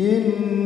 إنا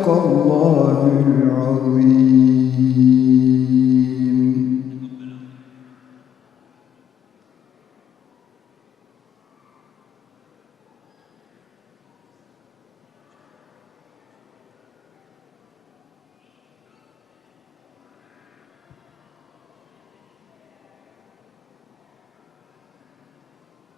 صدق الله العظيم.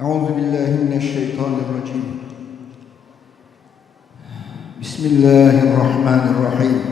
Euzu billahi mineşşeytanirracim. Bismillahirrahmanirrahim.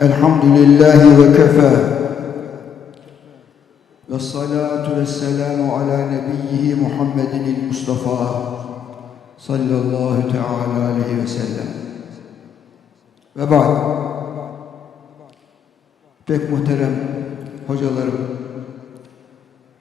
Elhamdülillahi ve kefa. Ve salatu ve selamu ala nebiyyihi Muhammedin Mustafa sallallahu teala aleyhi ve sellem. Ve ba'd. Pek muhterem hocalarım,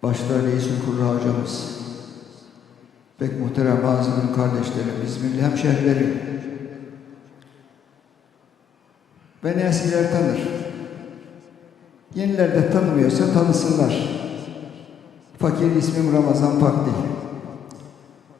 başta Reisül Kurra hocamız, pek muhterem bazıların kardeşlerim, İzmirli hemşehrilerim, beni eskiler tanır. Yeniler de tanımıyorsa tanısınlar. Fakir ismim Ramazan Pakdil.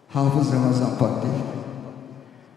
Hafız Ramazan Pakdil.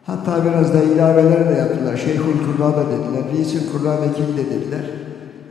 Hatta biraz da ilaveler de yaptılar. Şeyhül Kurra da dediler. Reisül Kurra vekil de dediler.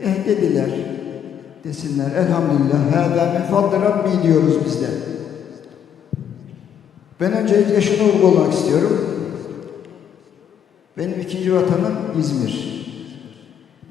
Eh dediler. Desinler. Elhamdülillah. Hâdâ min fadli Rabbi diyoruz biz de. Ben öncelikle şunu vurgulamak istiyorum. Benim ikinci vatanım İzmir.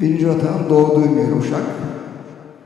Birinci vatanım doğduğum yer Uşak.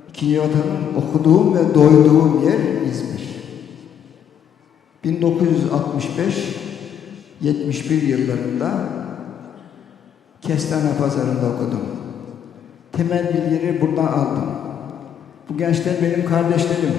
İkinci vatanım okuduğum ve doyduğum yer İzmir. 1965-71 yıllarında Kestane Pazarı'nda okudum. Temel bilgileri buradan aldım. Bu gençler benim kardeşlerim.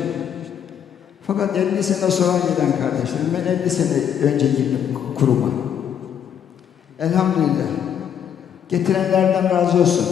Fakat 50 sene sonra gelen kardeşlerim. Ben 50 sene önce girdim kuruma. Elhamdülillah. Getirenlerden razı olsun.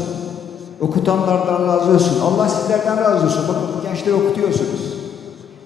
Okutanlardan razı olsun. Allah sizlerden razı olsun. Bakın bu gençleri okutuyorsunuz.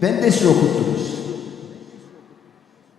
Ben de sizi okuttunuz.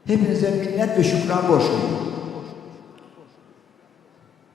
Hepinize minnet ve şükran borçluyum.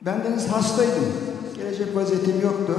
Bendeniz hastaydım. Gelecek vaziyetim yoktu.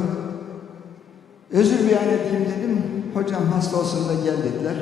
Özür beyan edeyim dedim. Hocam hasta olsun da gel dediler.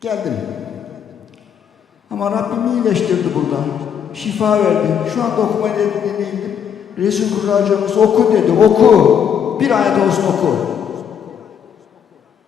Geldim. Ama Rabbim iyileştirdi burada. Şifa verdi. Şu anda okuma dinleyindim. Resul Kurra hocamız oku dedi. Oku. Bir ayet olsun oku.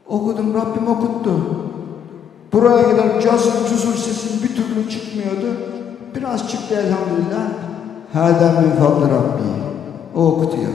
Okudum. Rabbim okuttu. Buraya kadar cazır cuzur sesim bir türlü çıkmıyordu. Biraz çıktı elhamdülillah. Hâdâ min fadli Rabbi. O okutuyor.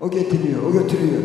O getiriyor, o götürüyor.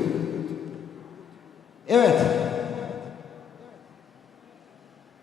Evet.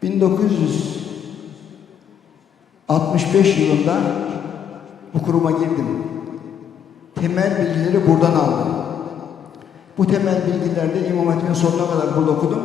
1965 yılında bu kuruma girdim. Temel bilgileri buradan aldım. Bu temel bilgilerde İmam Hatip'in sonuna kadar burada okudum.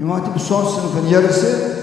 İmam Hatip'in son sınıfın yarısı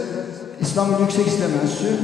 İstanbul Yüksek İslam Enstitüsü,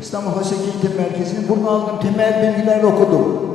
İstanbul Haseki Eğitim Merkezi'nin buradan aldığım temel bilgilerle okudum.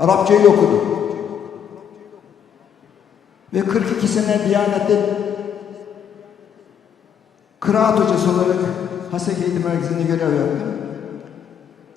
Arapçayı okudum. Ve 42 sene Diyanet'te kıraat hocası olarak Hasek Eğitim Merkezi'nde görev yaptım.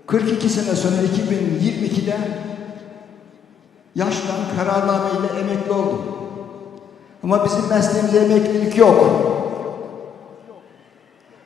42 sene sonra 2022'de yaştan kararname ile emekli oldum. Ama bizim mesleğimizde emeklilik yok.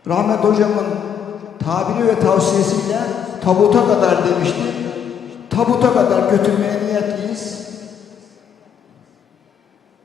Rahmet hocamın tabiri ve tavsiyesiyle tabuta kadar demişti. Tabuta kadar götürmeye niyetliyiz.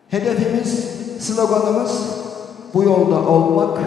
Hedefimiz, sloganımız bu yolda olmak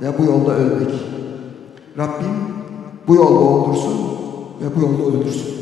ve bu yolda ölmek. Rabbim bu yolda olursun ve bu yolda öldürsün.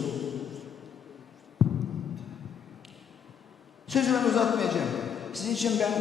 Sözü ben uzatmayacağım. Sizin için ben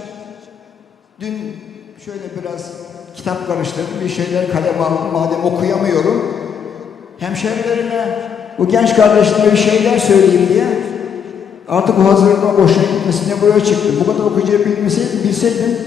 dün şöyle biraz kitap karıştırdım, bir şeyler kaleme aldım. Madem okuyamıyorum, hemşerilerime, bu genç kardeşlerime bir şeyler söyleyeyim diye artık bu hazırlığıma boşuna gitmesine buraya çıktım. Bu kadar okuyacağımı bilmeseydim, bilseydim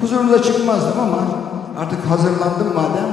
huzurunuza çıkmazdım ama artık hazırlandım madem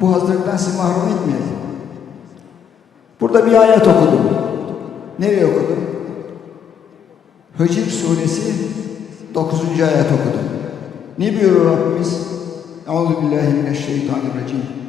bu hazırlıktan sizi mahrum etmeyelim. Burada bir ayet okudum. Nereye okudum? Hicr suresi 9. ayet okudum. Ne buyuruyor Rabbimiz? Euzubillahimineşşeytanirracim.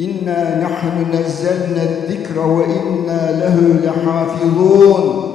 İnna nahnu nazzalna zikra ve inna lehu lehafizun.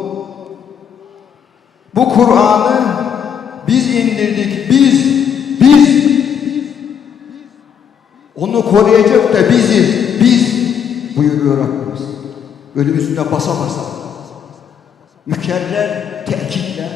Bu Kur'an'ı biz indirdik, biz, biz. Onu koruyacak da biziz, biz buyuruyor Rabbimiz. Böyle üstüne basa basa. Mükerrer tekitle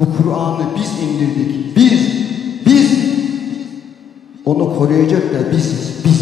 bu Kur'an'ı biz indirdik, biz, biz. Onu koruyacak da biziz, biz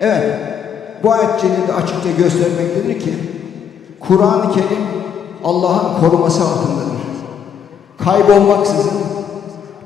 Evet, bu ayet celilde açıkça göstermektedir ki Kur'an-ı Kerim Allah'ın koruması altındadır. Kaybolmaksızın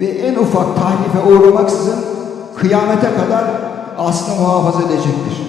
ve en ufak tahrife uğramaksızın kıyamete kadar aslını muhafaza edecektir.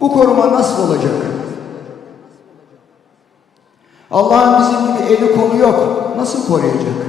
Bu koruma nasıl olacak? Allah'ın bizim gibi eli kolu yok. Nasıl koruyacak?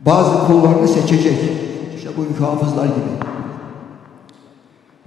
Bazı kullarını seçecek. İşte bugünkü hafızlar gibi.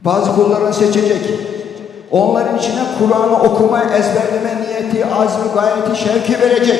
Bazı kullarını seçecek. Onların içine Kur'an'ı okuma, ezberleme niyeti, azmi, gayreti, şevki verecek.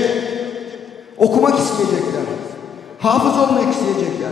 Okumak isteyecekler. Hafız olmak isteyecekler.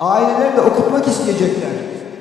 Aileler de okutmak isteyecekler.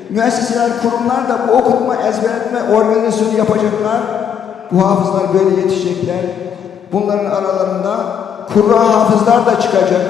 Müesseseler, kurumlar da bu okutma, ezberleme organizasyonu yapacaklar. Bu hafızlar böyle yetişecekler. Bunların aralarında Kur'an hafızlar da çıkacak.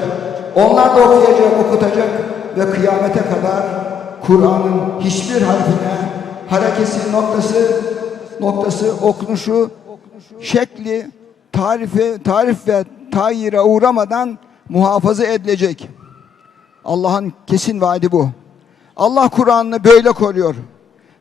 Onlar da okuyacak, okutacak ve kıyamete kadar Kur'an'ın hiçbir harfine, harekesi, noktası, noktası, okunuşu, şekli, tarifi, tarif ve tayire uğramadan muhafaza edilecek. Allah'ın kesin vaadi bu. Allah Kur'an'ını böyle koruyor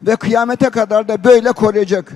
ve kıyamete kadar da böyle koruyacak.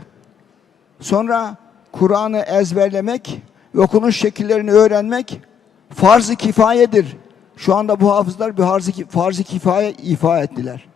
Sonra Kur'an'ı ezberlemek ve okunuş şekillerini öğrenmek farz-ı kifayedir. Şu anda bu hafızlar bir farz-ı, farz kifaye ifa ettiler.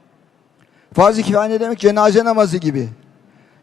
Farz-ı kifaye ne demek? Cenaze namazı gibi.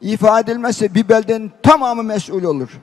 İfa edilmezse bir beldenin tamamı mesul olur.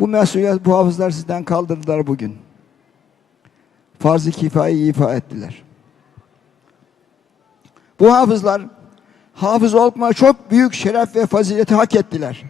Bu mesuliyet bu hafızlar sizden kaldırdılar bugün. Farz-ı kifayeyi ifa ettiler. Bu hafızlar hafız olma çok büyük şeref ve fazileti hak ettiler.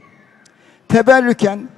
Teberrüken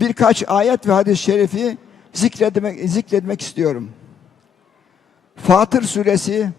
birkaç ayet ve hadis-i şerifi zikretmek, zikretmek istiyorum. Fatır suresi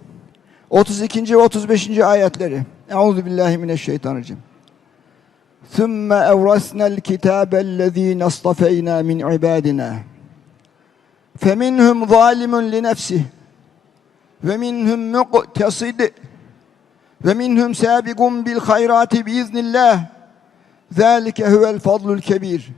32. ve 35. ayetleri. Euzu billahi mineşşeytanirracim. Thumma evrasna'l kitabellezî nastafeyna min ibadina. Feminhum zalimun li nefsihi ve minhum muqtasid ve minhum sabiqun bil hayrati biiznillah. Zalike huvel fadlul kebir.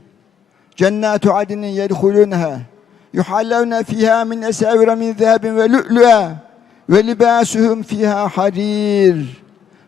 Cennetu adnin yedhulunha yuhallevne fiha min esavira min zehebin ve lü'lü'e ve libasuhum fiha harir.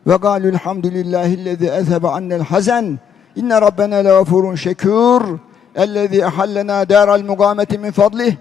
Ve galul hamdülillahillezî ezhebe annel hazen inne rabbena levafurun şekûr. Ellezî ehallena dâral mugameti min fadlih.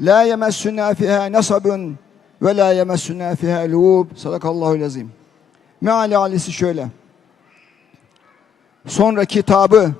La yemessuna fiha nasabun ve la yemessuna fiha lûb sadakallahu lezîm meali alisi şöyle. Sonra kitabı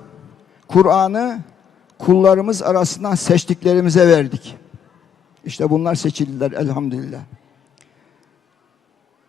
Kur'an'ı kullarımız arasından seçtiklerimize verdik. İşte bunlar seçildiler elhamdülillah.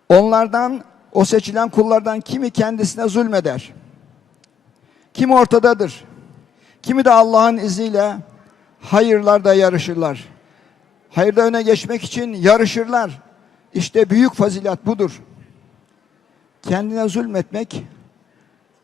Onlardan, o seçilen kullardan kimi kendisine zulmeder. Kimi ortadadır. Kimi de Allah'ın izniyle hayırlarda yarışırlar. Hayırda öne geçmek için yarışırlar. İşte büyük fazilet budur. Kendine zulmetmek,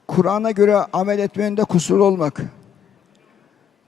Kur'an'a göre amel etmeyende kusur olmak,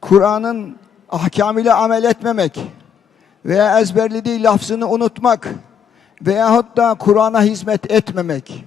Kur'an'ın ahkamıyla amel etmemek veya ezberlediği lafzını unutmak veyahut da Kur'an'a hizmet etmemek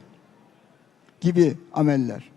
gibi ameller.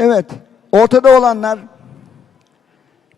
Evet, ortada olanlar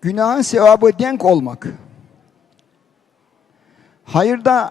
günahın sevabı denk olmak. Hayırda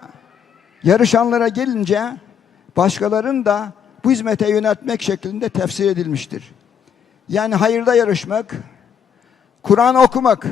yarışanlara gelince başkalarını da bu hizmete yöneltmek şeklinde tefsir edilmiştir. Yani hayırda yarışmak, Kur'an okumak,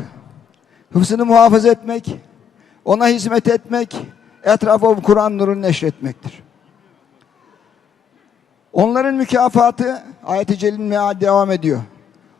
hıfzını muhafaza etmek, ona hizmet etmek, etrafa Kur'an nurunu neşretmektir. Onların mükafatı ayet-i celil devam ediyor.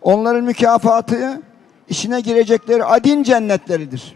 Onların mükafatı işine girecekleri adin cennetleridir.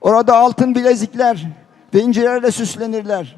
Orada altın bilezikler ve incilerle süslenirler.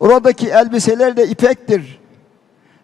Oradaki elbiseler de ipektir.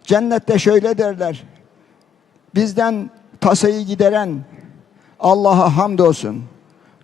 Cennette şöyle derler. Bizden tasayı gideren Allah'a hamdolsun.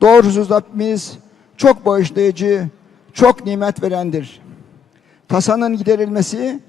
Doğrusu Rabbimiz çok bağışlayıcı, çok nimet verendir. Tasanın giderilmesi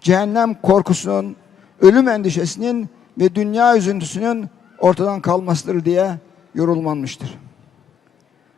cehennem korkusunun, ölüm endişesinin ve dünya üzüntüsünün ortadan kalmasıdır diye yorulmanmıştır.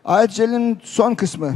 Ayet Celil'in son kısmı.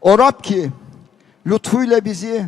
O Rab ki lütfuyla bizi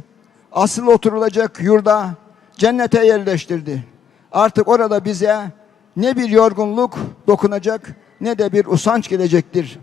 asıl oturulacak yurda cennete yerleştirdi. Artık orada bize ne bir yorgunluk dokunacak ne de bir usanç gelecektir.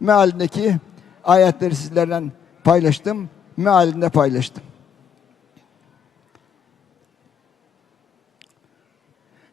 Mealindeki ayetleri sizlerle paylaştım. Mealinde paylaştım.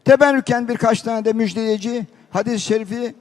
Teberrüken birkaç tane de müjdeleyici hadis-i şerifi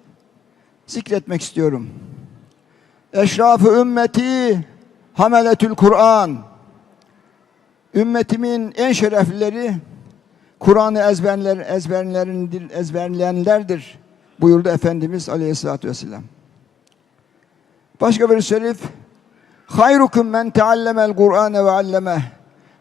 zikretmek istiyorum. Eşrafı ümmeti hameletül Kur'an. Ümmetimin en şereflileri Kur'an'ı ezberler, ezberlerindir, ezberleyenlerdir buyurdu Efendimiz Aleyhisselatü Vesselam. Başka bir şerif Hayrukum men teallemel Kur'ane ve allemeh.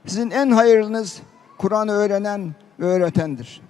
Sizin en hayırlınız Kur'an'ı öğrenen ve öğretendir.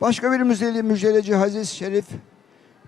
Başka bir müjdeli müjdeleci hadis-i şerif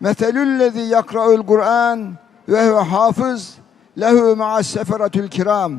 Meselüllezî yakra'ul Kur'an ve hafız lehu ma'as seferatül kiram.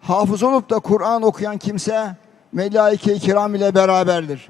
Hafız olup da Kur'an okuyan kimse melaike-i kiram ile beraberdir.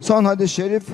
Son hadis-i şerif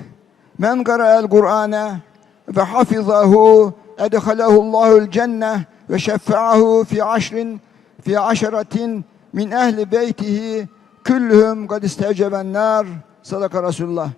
Men qara'el Kur'ane ve hafizahu edhalehu Allahul cenne ve şeffa'ahu fi aşrin fi aşeretin min ehli beytihi küllühüm kad isteceben nar sadaka Resulullah.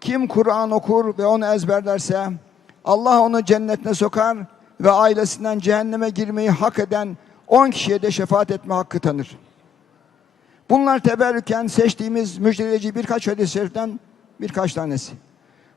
Kim Kur'an okur ve onu ezberlerse Allah onu cennetine sokar ve ailesinden cehenneme girmeyi hak eden 10 kişiye de şefaat etme hakkı tanır. Bunlar teberrüken seçtiğimiz müjdeleyici birkaç hadis-i şeriften birkaç tanesi.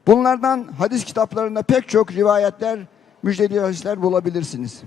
Bunlardan hadis kitaplarında pek çok rivayetler, müjdeli hadisler bulabilirsiniz.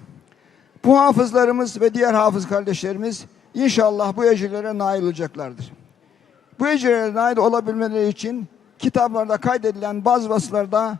Bu hafızlarımız ve diğer hafız kardeşlerimiz inşallah bu ecirlere nail olacaklardır. Bu ecirlere nail olabilmeleri için kitaplarda kaydedilen bazı vasıflarda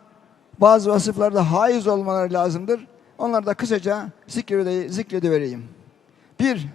bazı vasıflarda haiz olmaları lazımdır. Onları da kısaca zikredivereyim. Bir,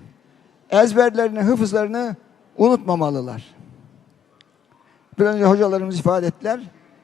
ezberlerini, hıfızlarını unutmamalılar. Bir önce hocalarımız ifade ettiler.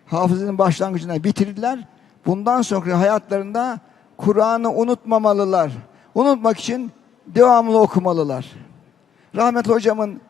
Hafızın başlangıcına bitirdiler. Bundan sonra hayatlarında Kur'an'ı unutmamalılar. Unutmak için devamlı okumalılar. Rahmetli hocamın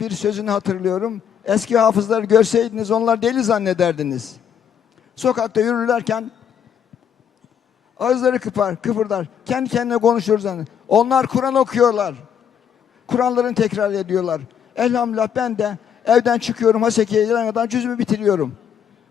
bir sözünü hatırlıyorum. Eski hafızları görseydiniz onlar deli zannederdiniz. Sokakta yürürlerken ağızları kıpar, kıpırdar. Kendi kendine konuşuruz. Yani. Onlar Kur'an okuyorlar. Kur'anlarını tekrar ediyorlar. Elhamdülillah ben de evden çıkıyorum Haseki'ye gelene kadar cüzümü bitiriyorum.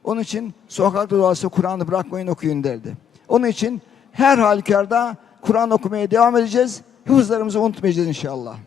Onun için sokakta dolayısıyla Kur'an'ı bırakmayın okuyun derdi. Onun için her halükarda Kur'an okumaya devam edeceğiz. Hıfızlarımızı unutmayacağız inşallah.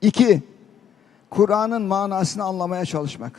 İki, Kur'an'ın manasını anlamaya çalışmak.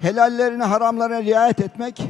Helallerine, haramlarına riayet etmek,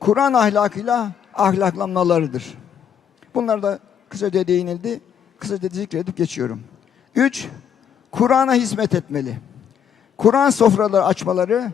Kur'an ahlakıyla ahlaklanmalarıdır. Bunlar da kısaca değinildi. Kısaca zikredip geçiyorum. Üç, Kur'an'a hizmet etmeli. Kur'an sofraları açmaları,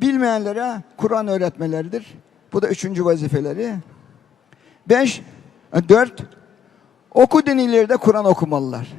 bilmeyenlere Kur'an öğretmeleridir. Bu da üçüncü vazifeleri. Beş, dört, Oku denilir de Kur'an okumalılar.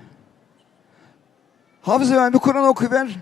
Hafız ben bir Kur'an okuver.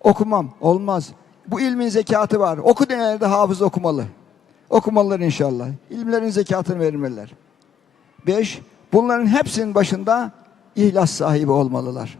Okumam. Olmaz. Bu ilmin zekatı var. Oku denilir de hafız okumalı. Okumalılar inşallah. İlimlerin zekatını vermeliler. Beş, bunların hepsinin başında ihlas sahibi olmalılar.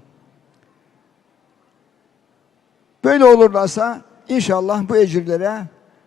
Böyle olurlarsa inşallah bu ecirlere,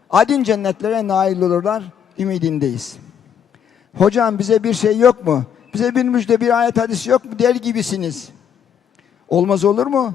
adin cennetlere nail olurlar ümidindeyiz. Hocam bize bir şey yok mu? Bize bir müjde, bir ayet hadisi yok mu der gibisiniz. Olmaz olur mu?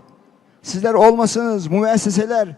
Sizler olmasınız, müesseseler,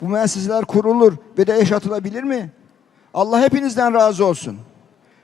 bu müesseseler kurulur ve de yaşatılabilir mi? Allah hepinizden razı olsun.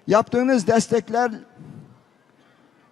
Yaptığınız destekler,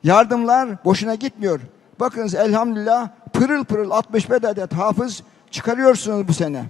yardımlar boşuna gitmiyor. Bakınız elhamdülillah pırıl pırıl 65 adet hafız çıkarıyorsunuz bu sene.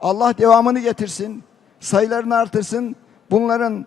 Allah devamını getirsin, sayılarını artırsın. Bunların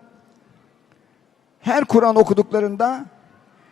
her Kur'an okuduklarında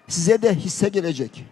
size de hisse gelecek.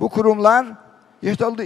Bu kurumlar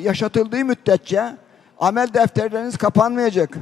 yaşatıldığı müddetçe amel defterleriniz kapanmayacak.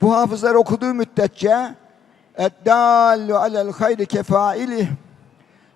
Bu hafızlar okuduğu müddetçe eddallu alel hayri kefaili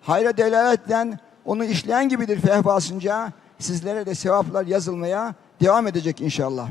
hayra delalet eden onu işleyen gibidir fehvasınca sizlere de sevaplar yazılmaya devam edecek inşallah.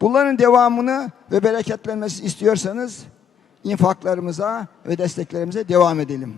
Bunların devamını ve bereketlenmesi istiyorsanız infaklarımıza ve desteklerimize devam edelim.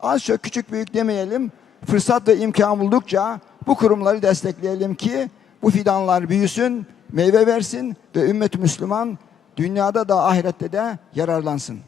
Az çok küçük büyük demeyelim. Fırsat ve imkan buldukça bu kurumları destekleyelim ki bu fidanlar büyüsün, meyve versin ve ümmet Müslüman dünyada da ahirette de yararlansın.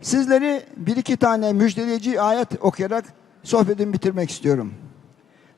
Sizleri bir iki tane müjdeleyici ayet okuyarak sohbetimi bitirmek istiyorum.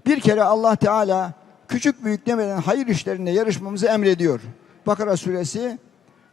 Bir kere Allah Teala küçük büyük demeden hayır işlerinde yarışmamızı emrediyor. Bakara suresi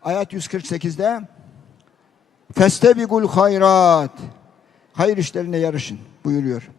ayet 148'de Festebigul hayrat hayır işlerinde yarışın buyuruyor.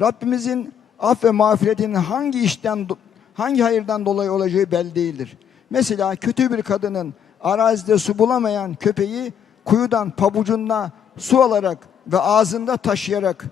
Rabbimizin af ve mağfiretinin hangi işten hangi hayırdan dolayı olacağı belli değildir. Mesela kötü bir kadının arazide su bulamayan köpeği kuyudan pabucunda su alarak ve ağzında taşıyarak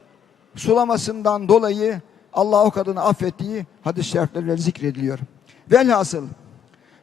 sulamasından dolayı Allah o kadını affettiği hadis-i şeriflerle zikrediliyor. Velhasıl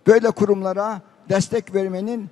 böyle kurumlara destek vermenin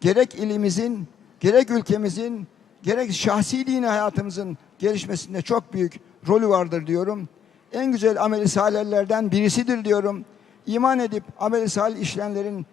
gerek ilimizin, gerek ülkemizin, gerek şahsi dini hayatımızın gelişmesinde çok büyük rolü vardır diyorum. En güzel ameli salihlerden birisidir diyorum. İman edip ameli salih işleyenlerin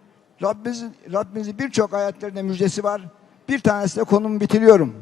Rabbimiz, Rabbimizin birçok ayetlerinde müjdesi var. Bir tanesi de konumu bitiriyorum.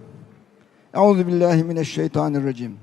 Euzu billahi mineşşeytanirracim.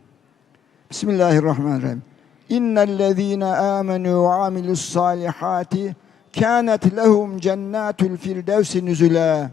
Bismillahirrahmanirrahim. İnnellezîne âmenû ve amilus salihati kânet lehum cennetul firdevsi nüzulâ.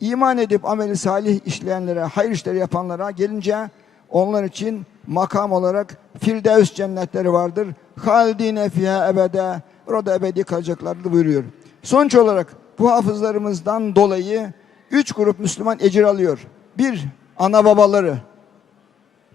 İman edip ameli salih işleyenlere, hayır işleri yapanlara gelince onlar için makam olarak Firdevs cennetleri vardır. Haldine fiha ebede. Orada ebedi kalacaklardır buyuruyor. Sonuç olarak bu hafızlarımızdan dolayı üç grup Müslüman ecir alıyor. Bir, ana babaları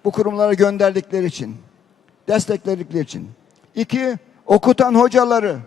bu kurumlara gönderdikleri için, destekledikleri için. İki, okutan hocaları.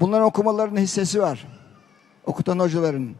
Bunların okumalarının hissesi var. Okutan hocaların.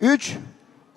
Üç,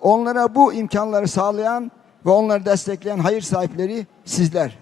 onlara bu imkanları sağlayan ve onları destekleyen hayır sahipleri sizler.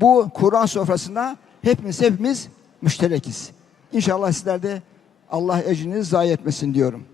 Bu Kur'an sofrasında hepimiz hepimiz müşterekiz. İnşallah sizler de Allah ecrinizi zayi etmesin diyorum.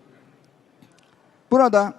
Burada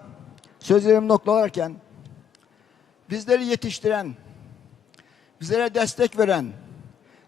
sözlerimi noktalarken bizleri yetiştiren, bizlere destek veren,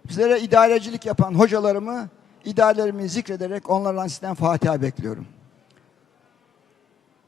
bizlere idarecilik yapan hocalarımı, idarelerimi zikrederek onlardan sizden Fatiha bekliyorum.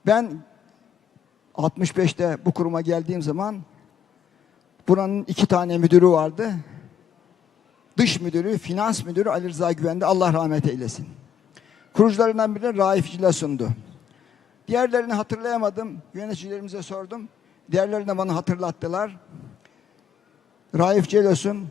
Ben 65'te bu kuruma geldiğim zaman buranın iki tane müdürü vardı. Dış müdürü, finans müdürü Ali Rıza Güvendi. Allah rahmet eylesin. Kurucularından biri Raif Cilasun'du. Diğerlerini hatırlayamadım. Yöneticilerimize sordum. Diğerlerini de bana hatırlattılar. Raif Celosun,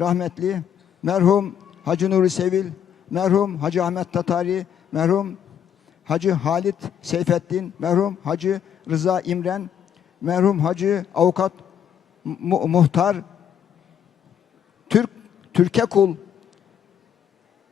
rahmetli, merhum Hacı Nuri Sevil, merhum Hacı Ahmet Tatari, merhum Hacı Halit Seyfettin, merhum Hacı Rıza İmren, merhum Hacı Avukat Mu- Muhtar Türk Türkekul,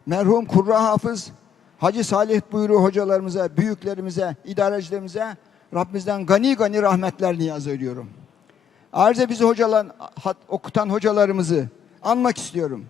merhum Kurra Hafız, Hacı Salih buyruğu hocalarımıza, büyüklerimize, idarecilerimize Rabbimizden gani gani rahmetler niyaz ediyorum. Ayrıca bizi hocalar, hat- okutan hocalarımızı anmak istiyorum.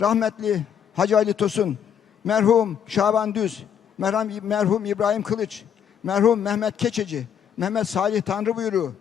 Rahmetli Hacı Ali Tosun, merhum Şaban Düz, merhum, merhum İbrahim Kılıç, merhum Mehmet Keçeci, Mehmet Salih Tanrı buyuru,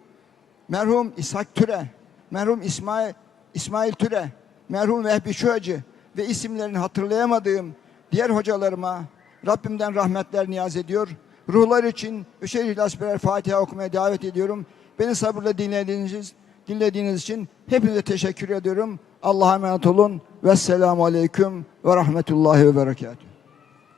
merhum İshak Türe, merhum İsmail, İsmail Türe, merhum Vehbi Şuacı ve isimlerini hatırlayamadığım diğer hocalarıma Rabbimden rahmetler niyaz ediyor. Ruhlar için üçer ihlas birer Fatiha okumaya davet ediyorum. Beni sabırla dinlediğiniz, dinlediğiniz için hepinize teşekkür ediyorum. Allah'a emanet olun. Vesselamu Aleyküm ve Rahmetullahi ve Berekatuhu.